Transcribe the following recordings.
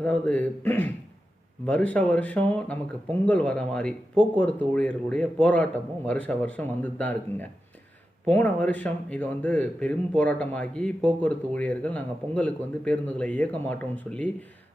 அதாவது வருஷ வருஷம் நமக்கு பொங்கல் வர மாதிரி போக்குவரத்து ஊழியர்களுடைய போராட்டமும் வருஷ வருஷம் வந்துட்டு தான் இருக்குங்க. போன வருஷம் இது வந்து பெரும் போராட்டமாகி போக்குவரத்து ஊழியர்கள் நாங்கள் பொங்கலுக்கு வந்து பேருந்துகளை இயக்க மாட்டோம்னு சொல்லி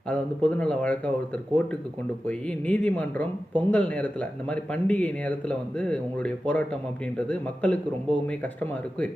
அதை வந்து பொதுநல வழக்காக ஒருத்தர் கோர்ட்டுக்கு கொண்டு போய் நீதிமன்றம் பொங்கல் நேரத்தில் இந்த மாதிரி பண்டிகை நேரத்தில் வந்து உங்களுடைய போராட்டம் அப்படின்றது மக்களுக்கு ரொம்பவுமே கஷ்டமாக இருக்குது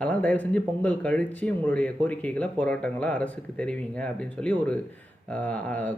அதனால் தயவு செஞ்சு பொங்கல் கழித்து உங்களுடைய கோரிக்கைகளை போராட்டங்களை அரசுக்கு தெரிவிங்க அப்படின்னு சொல்லி ஒரு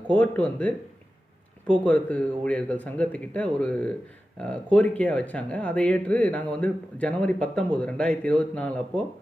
கோர்ட் வந்து போக்குவரத்து ஊழியர்கள் சங்கத்துக்கிட்ட ஒரு கோரிக்கையாக வச்சாங்க. அதை ஏற்று நாங்கள் வந்து ஜனவரி பத்தொம்போது ரெண்டாயிரத்தி இருபத்தி நாலு அப்போது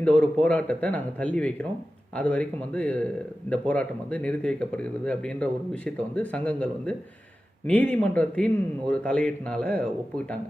இந்த ஒரு போராட்டத்தை நாங்கள் தள்ளி வைக்கிறோம். அது வரைக்கும் வந்து இந்த போராட்டம் வந்து நிறுத்தி வைக்கப்படுகிறது அப்படின்ற ஒரு விஷயத்தை வந்து சங்கங்கள் வந்து நீதிமன்றத்தின் ஒரு தலையீட்டினால் ஒப்புக்கிட்டாங்க.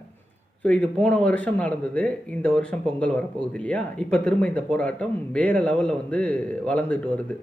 ஸோ இது போன வருஷம் நடந்தது. இந்த வருஷம் பொங்கல் வரப்போகுது இல்லையா? இப்போ திரும்ப இந்த போராட்டம் வேறு லெவலில் வந்து வளர்ந்துட்டு வருது.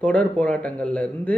தொடர் போராட்டங்கள்ல இருந்து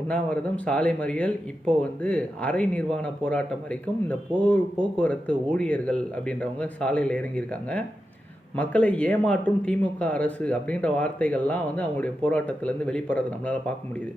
உண்ணாவிரதம் சாலை மறியல் இப்போ வந்து அரை நிர்வாண போராட்டம் வரைக்கும் இந்த போ போக்குவரத்து ஊழியர்கள் அப்படின்றவங்க சாலையில் இறங்கியிருக்காங்க. மக்களை ஏமாற்றும் திமுக அரசு அப்படின்ற வார்த்தைகள்லாம் வந்து அவங்களுடைய போராட்டத்திலேருந்து வெளிப்படுறதை நம்மளால் பார்க்க முடியுது.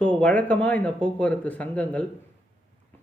ஸோ வழக்கமாக இந்த போக்குவரத்து சங்கங்கள்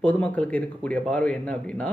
பொதுமக்களுக்கு இருக்கக்கூடிய பார்வை என்ன அப்படின்னா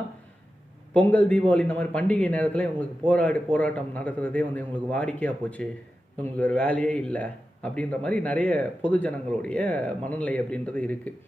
பொங்கல் தீபாவளி இந்த மாதிரி பண்டிகை நேரத்தில் இவங்களுக்கு போராடி போராட்டம் நடத்துகிறதே வந்து இவங்களுக்கு வாடிக்கையாக போச்சு. இவங்களுக்கு ஒரு வேலையே இல்லை. அப்படின்ற மாதிரி நிறைய பொது ஜனங்களுடைய மனநிலை அப்படின்றது இருக்குது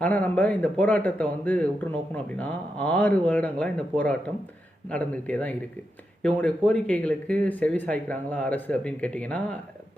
ஆனால் நம்ம இந்த போராட்டத்தை வந்து உற்று நோக்கணும் அப்படின்னா ஆறு வருடங்களாக இந்த போராட்டம் நடந்துக்கிட்டே தான் இருக்குது இவங்களுடைய கோரிக்கைகளுக்கு செவி சாய்க்கிறாங்களா அரசு அப்படின்னு கேட்டிங்கன்னா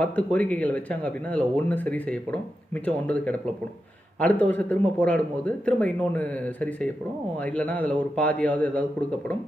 பத்து கோரிக்கைகள் வச்சாங்க அப்படின்னா அதில் ஒன்று சரி செய்யப்படும் மிச்சம் ஒன்பது கிடப்பில் போடும். அடுத்த வருஷம் திரும்ப போராடும் போது திரும்ப இன்னொன்று சரி செய்யப்படும். இல்லைனா அதில் ஒரு பாதியாவது ஏதாவது கொடுக்கப்படும்.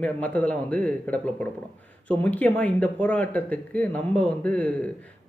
மற்றதெல்லாம் வந்து கிடப்பில் போடப்படும். ஸோ முக்கியமாக இந்த போராட்டத்துக்கு நம்ம வந்து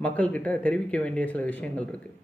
மக்கள்கிட்ட தெரிவிக்க வேண்டிய சில விஷயங்கள் இருக்குது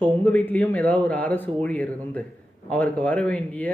ஸோ உங்கள் வீட்லேயும் ஏதாவது ஒரு அரசு ஊழியர் இருந்து அவருக்கு வர வேண்டிய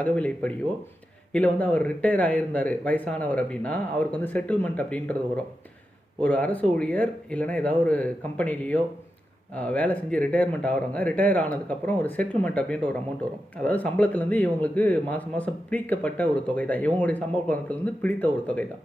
அகவிலைப்படியோ இல்லை வந்து அவர் ரிட்டையர் ஆகியிருந்தார் வயசானவர் அப்படின்னா அவருக்கு வந்து செட்டில்மெண்ட் அப்படின்றது வரும். ஒரு அரசு ஊழியர் இல்லைனா ஏதாவது ஒரு கம்பெனிலேயோ வேலை செஞ்சு ரிட்டையர்மெண்ட் ஆகிறவங்க ரிட்டையர் ஆனதுக்கப்புறம் ஒரு செட்டில்மெண்ட் அப்படின்ற ஒரு அமௌண்ட் வரும். அதாவது சம்பளத்துலேருந்து இவங்களுக்கு மாதம் மாதம் பிரிக்கப்பட்ட ஒரு தொகை தான் இவங்களுடைய சம்பள பணத்துலேருந்து பிடித்த ஒரு தொகை தான்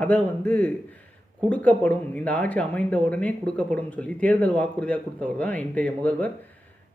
அதை வந்து கொடுக்கப்படும் இந்த ஆட்சி அமைந்த உடனே கொடுக்கப்படும் சொல்லி தேர்தல் வாக்குறுதியாக கொடுத்தவர் தான் இன்றைய முதல்வர்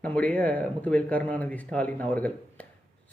நம்முடைய முத்துவேல் கருணாநிதி ஸ்டாலின் அவர்கள்.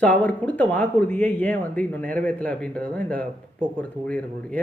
ஸோ அவர் கொடுத்த வாக்குறுதியை ஏன் வந்து இன்னும் நிறைவேற்றலை அப்படின்றது தான் இந்த போக்குவரத்து ஊழியர்களுடைய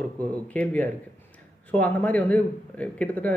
ஒரு கேள்வியாக இருக்குது ஸோ அந்த மாதிரி வந்து கிட்டத்தட்ட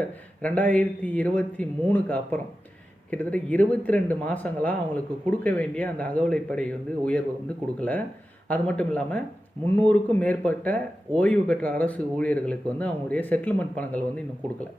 ரெண்டாயிரத்தி இருபத்தி மூணுக்கு அப்புறம் கிட்டத்தட்ட இருபத்தி ரெண்டு மாதங்களாக அவங்களுக்கு கொடுக்க வேண்டிய அந்த அகவலைப்படை வந்து உயர்வு வந்து கொடுக்கல. அது மட்டும் இல்லாமல் முந்நூறுக்கும் மேற்பட்ட ஓய்வு பெற்ற அரசு ஊழியர்களுக்கு வந்து அவங்களுடைய செட்டில்மெண்ட் பணங்கள் வந்து இன்னும் கொடுக்கல.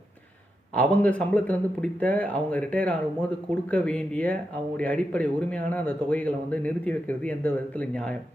அவங்க சம்பளத்திலேருந்து பிடித்த அவங்க ரிட்டையர் ஆகும்போது கொடுக்க வேண்டிய அவங்களுடைய அடிப்படை உரிமையான அந்த தொகைகளை வந்து நிறுத்தி வைக்கிறது எந்த விதத்தில் நியாயம்?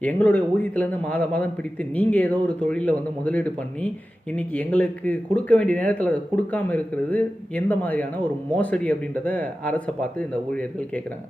எங்களுடைய ஊதியத்துலேருந்து மாதம் மாதம் பிடித்து நீங்கள் ஏதோ ஒரு தொழிலில் வந்து முதலீடு பண்ணி இன்றைக்கி எங்களுக்கு கொடுக்க வேண்டிய நேரத்தில் அதை கொடுக்காமல் இருக்கிறது எந்த மாதிரியான ஒரு மோசடி அப்படின்றத அரசை பார்த்து இந்த ஊழியர்கள் கேட்குறாங்க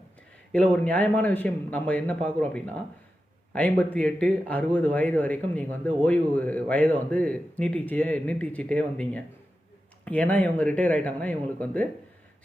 இதில் ஒரு நியாயமான விஷயம் நம்ம என்ன பார்க்குறோம் அப்படின்னா ஐம்பத்தி எட்டு அறுபது வயது வரைக்கும் நீங்கள் வந்து ஓய்வு வயதை வந்து நீட்டிச்சே நீட்டிச்சிட்டே வந்தீங்க. ஏன்னா இவங்க ரிட்டையர் ஆகிட்டாங்கன்னா இவங்களுக்கு வந்து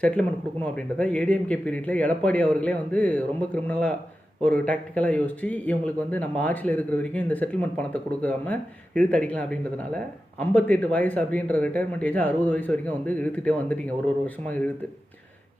செட்டில்மெண்ட் கொடுக்கணும் அப்படின்றத ஏடிஎம்கே பீரியடில் எடப்பாடி அவர்களே வந்து ரொம்ப கிரிமினலாக ஒரு டாக்டிக்கலாக யோசித்து இவங்களுக்கு வந்து நம்ம ஆட்சியில் இருக்கிற வரைக்கும் இந்த செட்டில்மெண்ட் பணத்தை கொடுக்காம இழுத்து அடிக்கலாம் அப்படின்றதுனால ஐம்பத்தெட்டு வயசு அப்படின்ற ரிட்டையர்மெண்ட் ஏஜ் அறுபது வயசு வரைக்கும் வந்து இழுத்துட்டே வந்துட்டீங்க. ஒரு ஒரு வருஷமாக இழுத்து.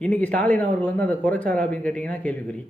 இன்றைக்கி ஸ்டாலின் அவர்கள் வந்து அதை குறைச்சாரா அப்படின்னு கேட்டிங்கன்னா கேள்விக்குறி.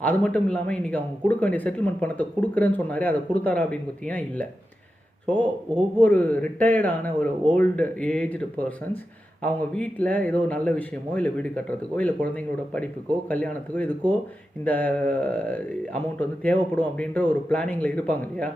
அது மட்டும் இல்லாமல் இன்றைக்கி அவங்க கொடுக்க வேண்டிய செட்டில்மெண்ட் பணத்தை கொடுக்குறேன்னு சொன்னாரே. அதை கொடுத்தாரா அப்படின்னு பார்த்தீங்கன்னா இல்லை. ஸோ ஒவ்வொரு ரிட்டையர்டான ஒரு ஓல்டு ஏஜ்டு பர்சன்ஸ் அவங்க வீட்டில் ஏதோ நல்ல விஷயமோ இல்லை வீடு கட்டுறதுக்கோ இல்லை குழந்தைங்களோட படிப்புக்கோ கல்யாணத்துக்கோ இதுக்கோ இந்த அமௌண்ட் வந்து தேவைப்படும் அப்படின்ற ஒரு பிளானிங்கில் இருப்பாங்க இல்லையா?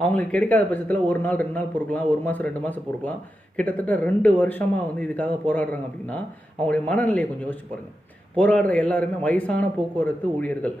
அவங்களுக்கு கிடைக்காத பட்சத்தில் ஒரு நாள் ரெண்டு நாள் பொறுக்கலாம் ஒரு மாதம் ரெண்டு மாதம் பொறுக்கலாம். கிட்டத்தட்ட ரெண்டு வருஷமாக வந்து இதுக்காக போராடுறாங்க அப்படின்னா அவங்களுடைய மனநிலையை கொஞ்சம் யோசிச்சு பாருங்கள் போராடுற எல்லாருமே வயசான போக்குவரத்து ஊழியர்கள்.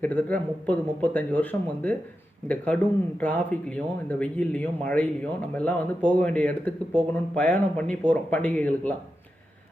கிட்டத்தட்ட முப்பது முப்பத்தஞ்சு வருஷம் வந்து இந்த கடும் டிராஃபிக்லேயும் இந்த வெயில்லையும் மழையிலையும் நம்ம எல்லாம் வந்து போக வேண்டிய இடத்துக்கு போகணும்னு பயணம் பண்ணி போகிறோம் பண்டிகைகளுக்கெல்லாம்.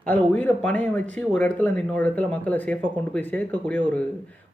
அதில் உயிரை பணையம் வச்சு ஒரு இடத்துல இந்த இன்னொரு இடத்துல மக்களை சேஃபாக கொண்டு போய் சேர்க்கக்கூடிய ஒரு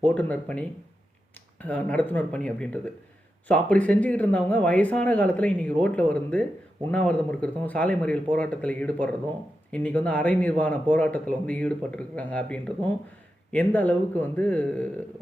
ஓட்டுநர் பணி நடத்துனர் பணி அப்படின்றது. ஸோ அப்படி செஞ்சுக்கிட்டு இருந்தவங்க வயசான காலத்தில் இன்றைக்கி ரோட்டில் வந்து உண்ணாவிரதம் இருக்கிறதும் சாலை மறியல் போராட்டத்தில் ஈடுபடுறதும் இன்றைக்கி வந்து அரை நிர்வாண போராட்டத்தில் வந்து ஈடுபட்டிருக்கிறாங்க அப்படின்றதும் எந்த அளவுக்கு வந்து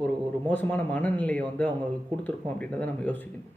ஒரு ஒரு மோசமான மனநிலையை வந்து அவங்களுக்கு கொடுத்துருக்கோம் அப்படின்றத நம்ம யோசிக்கணும்.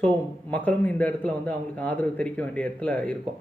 ஸோ மக்களும் இந்த இடத்துல வந்து அவங்களுக்கு ஆதரவு தெரிவிக்க வேண்டிய இடத்துல இருக்கும்.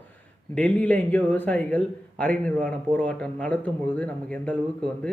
டெல்லியில் எங்கேயோ விவசாயிகள் அரை நிர்வாண போராட்டம் நடத்தும் பொழுது நமக்கு எந்த அளவுக்கு வந்து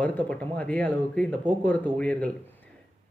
வருத்தப்பட்டமோ அதே அளவுக்கு இந்த போக்குவரத்து ஊழியர்கள்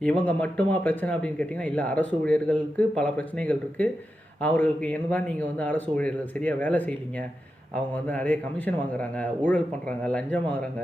இவங்க மட்டுமா பிரச்சனை அப்படின்னு கேட்டிங்கன்னா இல்லை அரசு ஊழியர்களுக்கு பல பிரச்சனைகள் இருக்குது அவர்களுக்கு என்னதான் நீங்கள் வந்து அரசு ஊழியர்கள் சரியாக வேலை செய்யலீங்க. அவங்க வந்து நிறைய கமிஷன் வாங்குறாங்க ஊழல் பண்ணுறாங்க லஞ்சம் வாங்குறாங்க.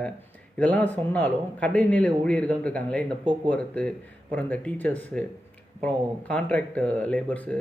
இதெல்லாம் சொன்னாலும் கடைநிலை ஊழியர்கள் இருக்காங்களே இந்த போக்குவரத்து அப்புறம் இந்த டீச்சர்ஸு அப்புறம் கான்ட்ராக்ட் லேபர்ஸு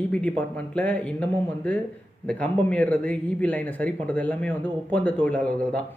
இபி டிபார்ட்மெண்ட்டில் இன்னமும் வந்து இந்த கம்பம் ஏறுறது இபி லைனை சரி பண்ணுறது எல்லாமே வந்து ஒப்பந்த தொழிலாளர்கள் தான்.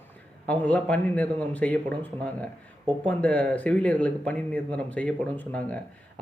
அவங்களெல்லாம் பணி நிரந்தரம் செய்யப்படும்னு சொன்னாங்க. ஒப்பந்த செவிலியர்களுக்கு பணி நிரந்தரம் செய்யப்படும்னு சொன்னாங்க.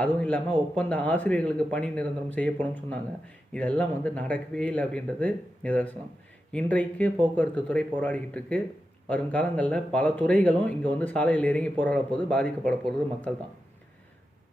அதுவும் இல்லாமல் ஒப்பந்த ஆசிரியர்களுக்கு பணி நிரந்தரம் செய்யப்படும்னு சொன்னாங்க. இதெல்லாம் வந்து நடக்கவே இல்லை அப்படின்றது நிதர்சனம். இன்றைக்கு போக்குவரத்து துறை போராடிக்கிட்டு இருக்கு. வரும் காலங்களில் பல துறைகளும் இங்கே வந்து சாலையில் இறங்கி போராட போது பாதிக்கப்பட போகிறது மக்கள் தான்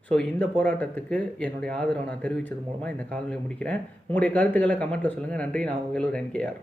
ஸோ இந்த போராட்டத்துக்கு என்னுடைய ஆதரவை நான் தெரிவித்தது மூலமாக இந்த காணொலியை முடிக்கிறேன். உங்களுடைய கருத்துக்களை கமெண்ட்டில் சொல்லுங்கள் நன்றி. நான் வேலூர் என்கேஆர்